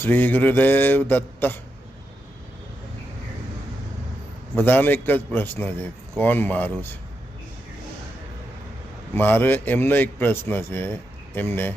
શ્રી દત્ત. બધાને એક જ પ્રશ્ન છે, કોણ મારું છે? મારે એમનો એક પ્રશ્ન છે, એમને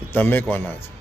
કે તમે કોના છો?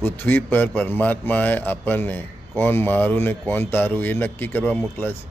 પૃથ્વી પર પરમાત્માએ આપણને કોણ મારું ને કોણ તારું એ નક્કી કરવા મોકલા છે.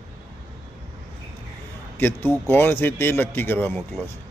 કે તું કોણ છે તે નક્કી કરવા મોકલો છે?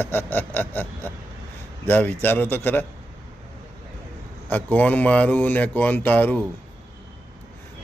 જા, વિચારો તો ખરા. આ કોણ મારું ને કોણ તારું?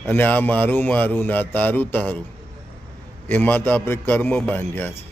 અને આ મારું મારું ને આ તારું તારું. એમાં તો આપણે કર્મ બાંધ્યા છે.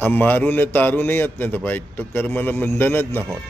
આ મારું ને તારું નહીં હોત ને તો ભાઈ, તો કર્મના બંધન જ ન હોત.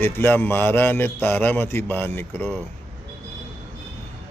એટલે આ મારા અને તારામાંથી બહાર નીકળો.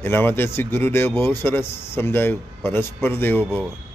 એના માટે શ્રી ગુરુદેવ બહુ સરસ સમજાયું. પરસ્પર દેવો ભવ.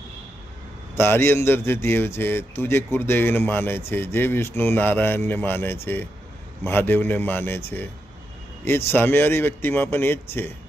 તારી અંદર જે દેવ છે, તું જે કુળદેવીને માને છે, જે વિષ્ણુ નારાયણને માને છે, મહાદેવને માને છે, એ જ સામેવાળી વ્યક્તિમાં પણ એ જ છે.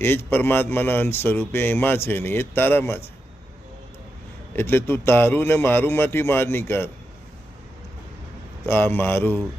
એ જ પરમાત્માના અંશ સ્વરૂપે એમાં છે ને, એ જ તારામાં છે. એટલે તું તારું ને મારુંમાંથી મારની નીકળ. તો આ મારું,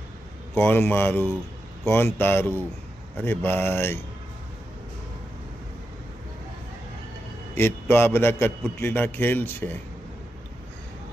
કોણ મારું, કોણ તારું? અરે ભાઈ. એ તો આ બધા કટપુટલીના ખેલ છે.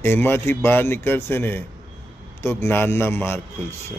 એમાંથી બહાર નીકળશે ને, તો જ્ઞાનના માર્ગ ખુલશે.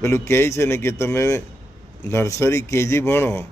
પેલું કહે છે ને કે તમે નર્સરી કેજી ભણો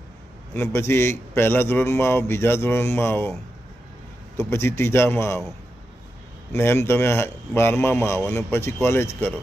અને પછી પહેલા ધોરણમાં આવો, બીજા ધોરણમાં આવો, તો પછી ત્રીજામાં આવો. ને એમ તમે બારમામાં આવો અને પછી કોલેજ કરો.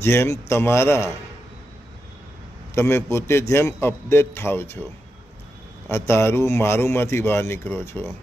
જેમ તમારા, તમે પોતે જેમ અપડેટ થાવ છો, આ તારું, મારુંમાંથી બહાર નીકળો છો.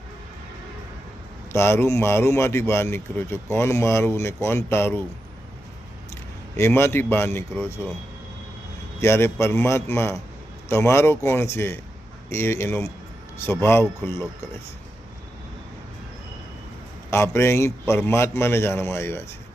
તારું મારુંમાંથી બહાર નીકળો છો? કોણ મારું ને કોણ તારું? એમાંથી બહાર નીકળો છો. ત્યારે પરમાત્મા તમારો કોણ છે એ એનો સ્વભાવ ખુલ્લો કરે છે. આપણે અહીં પરમાત્માને જાણવા આવ્યા છે.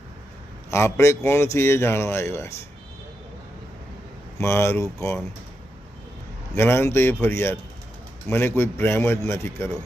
આપણે કોણ છે એ જાણવા આવ્યા છે. મારું કોણ? ઘણા તો એ ફરિયાદ, મને કોઈ પ્રેમ જ નથી કરો.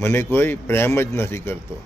મને કોઈ પ્રેમ જ નથી કરતો.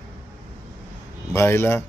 ભાઈલા,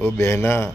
ઓ બહેના,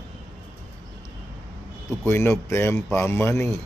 તું કોઈનો પ્રેમ પામવા નહીં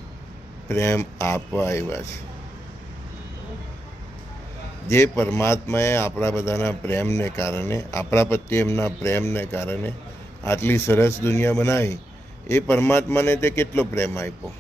પ્રેમ આપવા આવ્યા છે. જે પરમાત્માએ આપણા બધાના પ્રેમને કારણે, આપણા પ્રત્યે એમના પ્રેમને કારણે આટલી સરસ દુનિયા બનાવી, એ પરમાત્માને તે કેટલો પ્રેમ આપ્યો?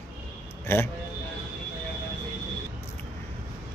હે?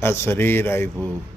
આ શરીર આપ્યું.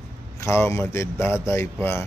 ખાવા માટે દાંત આપ્યા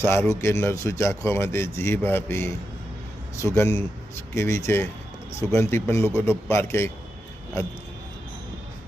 સારું કે નરસું ચાખવા માટે જીભ આપી. સુગંધ કેવી છે? સુગંધથી પણ લોકો તો પારકે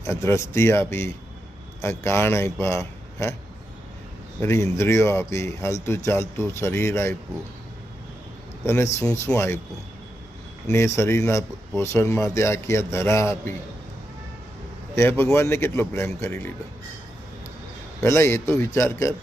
આ દ્રષ્ટિ આપી, આ કાન આપ્યા હે? બધી ઇન્દ્રિયો આપી, હાલતું ચાલતું શરીર આપ્યું તને શું શું આપ્યું અને એ શરીરના પોષણ માટે આખી આ ધરા આપી. તે ભગવાનને કેટલો પ્રેમ કરી લીધો? પહેલાં એ તો વિચાર કર,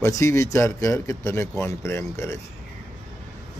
પછી વિચાર કર કે તને કોણ પ્રેમ કરે છે.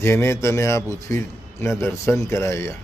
જેને તને આ પૃથ્વીના દર્શન કરાવ્યા,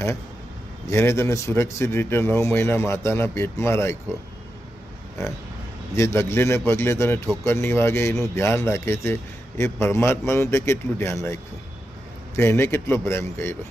હે? જેને તને સુરક્ષિત રીતે નવ મહિના માતાના પેટમાં રાખ્યો, હે? જે ડગલે ને પગલે તને ઠોકર નહીં વાગે એનું ધ્યાન રાખે છે, એ પરમાત્માનું તે કેટલું ધ્યાન રાખ્યું? તો એને કેટલો પ્રેમ કર્યો?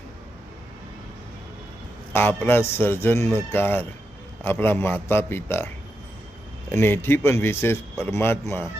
આપણા સર્જનકાર આપણા માતા પિતા અને એથી પણ વિશેષ પરમાત્મા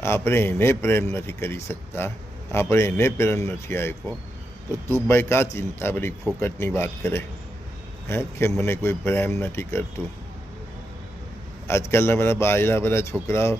આપણે એને પ્રેમ નથી કરી શકતા, આપણે એને પ્રેમ નથી આપ્યો, તો તું ભાઈ કા ચિંતા બધી ફોકટની વાત કરે? હે, કે મને કોઈ પ્રેમ નથી કરતું? આજકાલના બધા બાયલા, બધા છોકરાઓ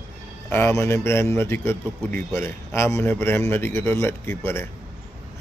આ મને પ્રેમ નથી કરતો, કૂદી પડે. આ મને પ્રેમ નથી કરતો, લટકી પડે.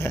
હે?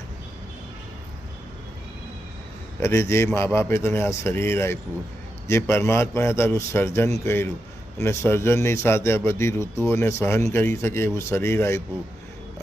અરે, જે મા બાપે તને આ શરીર આપ્યું, જે પરમાત્માએ તારું સર્જન કર્યું અને સર્જનની સાથે આ બધી ઋતુઓને સહન કરી શકે એવું શરીર આપ્યું,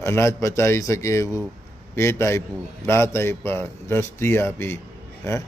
અનાજ પચાવી શકે એવું પેટ આપ્યું, દાંત આપ્યા, દ્રષ્ટિ આપી, હે?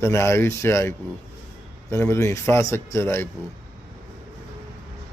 તને આયુષ્ય આપ્યું, તને બધું ઇન્ફ્રાસ્ટ્રક્ચર આપ્યું.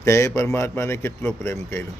તે પરમાત્માને કેટલો પ્રેમ કર્યો?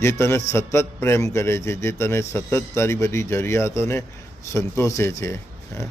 જે તને સતત પ્રેમ કરે છે, જે તને સતત તારી બધી જરૂરિયાતોને સંતોષે છે, હા?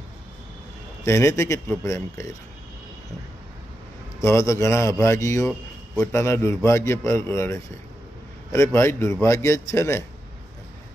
તેને તે કેટલો પ્રેમ કર્યો? તો હવે તો ઘણા અભાગીઓ પોતાના દુર્ભાગ્ય પર રડે છે. અરે ભાઈ, દુર્ભાગ્ય જ છે ને.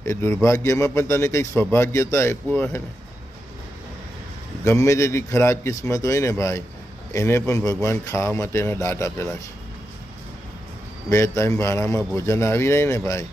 એ દુર્ભાગ્યમાં પણ તને કંઈક સૌભાગ્ય તો આપ્યું હશે ને? ગમે તેટલી ખરાબ કિસ્મત હોય ને ભાઈ, એને પણ ભગવાન ખાવા માટેના દાંત આપેલા છે. બે ટાઈમ ભાણામાં ભોજન આવી રહી ને ભાઈ,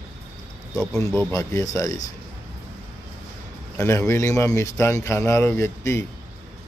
તો પણ બહુ ભાગ્યશાળી છે. અને હવેલીમાં મિષ્ટાન ખાનારો વ્યક્તિ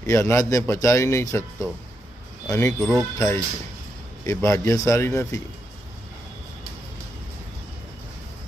એ અનાજને પચાવી નહીં શકતો. અનેક રોગ થાય છે. એ ભાગ્યશાળી નથી.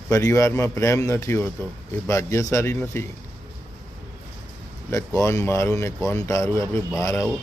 પરિવારમાં પ્રેમ નથી હોતો, એ ભાગ્યશાળી નથી. એટલે કોણ મારું ને કોણ તારું આપણે બહાર આવો.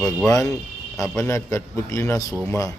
ભગવાન આપણને આ કટપુટલીના શોમાં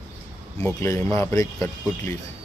મોકલે છે. એમાં આપણે એક કઠપુતલી છે.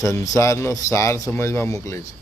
સંસારનો સાર સમજવા મોકલે છે.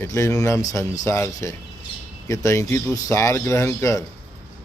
એટલે એનું નામ સંસાર છે. કે ત્યાંથી તું સાર ગ્રહણ કર.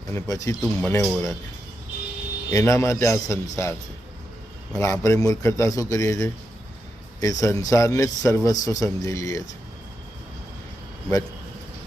અને પછી તું મને ઓળખ. એના માટે આ સંસાર છે. પણ આપણે મૂર્ખતા શું કરીએ છીએ? એ સંસારને જ સર્વસ્વ સમજી લઈએ છીએ. બટ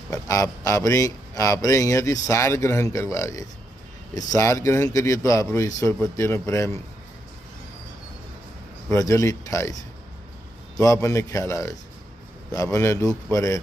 પણ આપણી, આપણે અહીંયાથી સાર ગ્રહણ કરવા આવીએ છીએ. એ સાર ગ્રહણ કરીએ તો આપણો ઈશ્વર પ્રત્યેનો પ્રેમ પ્રજ્વલિત થાય છે. તો આપણને ખ્યાલ આવે છે. તો આપણને દુઃખ પડે.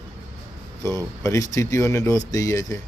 તો પરિસ્થિતિઓને દોષ દઈએ છીએ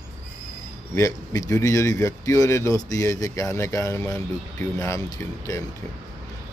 જુદી જુદી વ્યક્તિઓને દોષ દઈએ છીએ કે આને કારણે મને દુઃખ થયું ને આમ થયું તેમ થયું.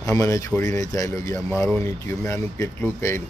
આ મને છોડીને ચાલ્યો ગયા મારો નહીં થયું મેં આનું કેટલું કર્યું?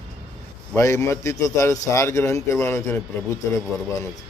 ભાઈ, એમાંથી તો તારે સાર ગ્રહણ કરવાનો છે ને પ્રભુ તરફ વરવાનો છે.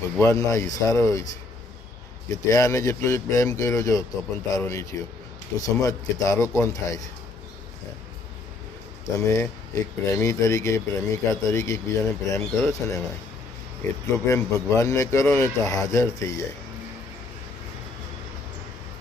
ભગવાનના ઈશારો હોય છે કે તે આને જેટલો જ પ્રેમ કર્યો છો, તો પણ તારો નહીં થયો તો સમજ કે તારો કોણ થાય છે? તમે એક પ્રેમી તરીકે, પ્રેમિકા તરીકે એકબીજાને પ્રેમ કરો છો ને ભાઈ? એટલો પ્રેમ ભગવાનને કરો ને તો હાજર થઈ જાય.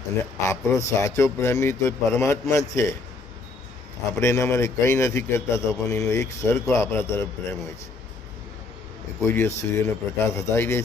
અને આપણો સાચો પ્રેમી તો પરમાત્મા જ છે. આપણે એના માટે કંઈ નથી કરતા તો પણ એનો એક સરખો આપણા તરફ પ્રેમ હોય છે. કોઈ દિવસ સૂર્યનો પ્રકાશ હટાવી દે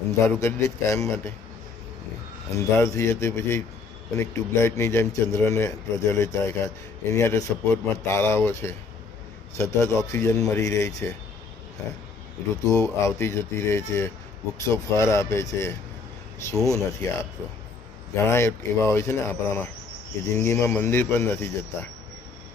અંધારું કરી દે કાયમ માટે. અંધારું થઈ જાય તો પછી પણ એક ટ્યુબલાઇટની જેમ ચંદ્રને પ્રજ્વલિત રાખ્યા એની સાથે સપોર્ટમાં તારાઓ છે. સતત ઓક્સિજન મળી રહી છે. હા. ઋતુઓ આવતી જતી રહે છે, વૃક્ષો ફળ આપે છે. શું નથી આપતો? ઘણા એવા હોય છે ને આપણામાં કે જિંદગીમાં મંદિર પણ નથી જતા.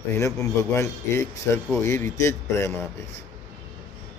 એને પણ ભગવાન એક સરખો એ રીતે જ પ્રેમ આપે છે.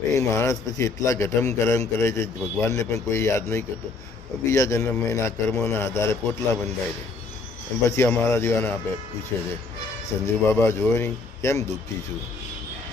એ માણસ પછી એટલા ગઠમ કરમ કરે છે, ભગવાનને પણ કોઈ યાદ નહીં કરતો. બીજા જન્મમાં એના કર્મોના આધારે પોટલા બંધાય છે. પછી અમારા જેવાના આપણે પૂછે છે, સંજુ બાબા જુઓ નહીં, કેમ દુઃખી છું?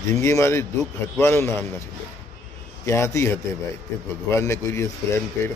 જિંદગીમાંથી દુઃખ હટવાનું નામ નથી. ક્યાંથી હતે ભાઈ? તે ભગવાનને કોઈ દિવસ પ્રેમ કર્યો?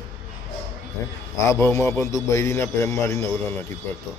હે? આ ભાવમાં પણ તું બૈરીના પ્રેમમાંથી નવરો નથી પડતો.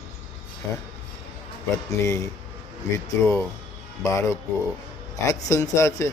હે? પત્ની, મિત્રો, બાળકો, આ જ સંસાર છે.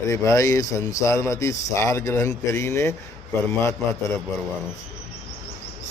અરે ભાઈ, એ સંસારમાંથી સાર ગ્રહણ કરીને પરમાત્મા તરફ વળવાનો છે.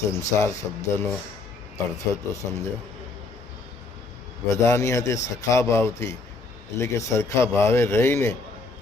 સંસાર શબ્દનો અર્થ તો સમજો બધાની હાથે સખા ભાવથી એટલે કે સરખા ભાવે રહીને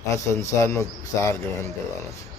આ સંસારનો સાર ગ્રહણ કરવાનો છે.